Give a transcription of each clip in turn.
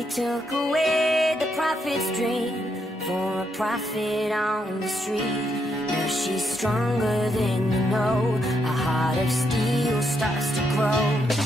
They took away the prophet's dream for a profit on the street. Now she's stronger than you know. A heart of steel starts to grow.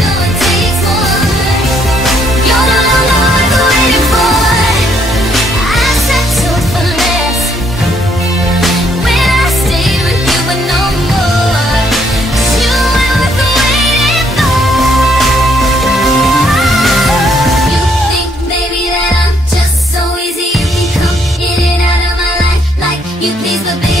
You please the big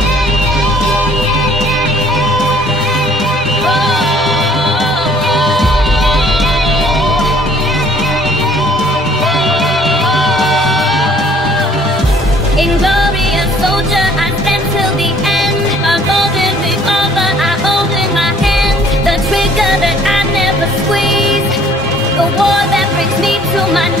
The war that brings me to my knees.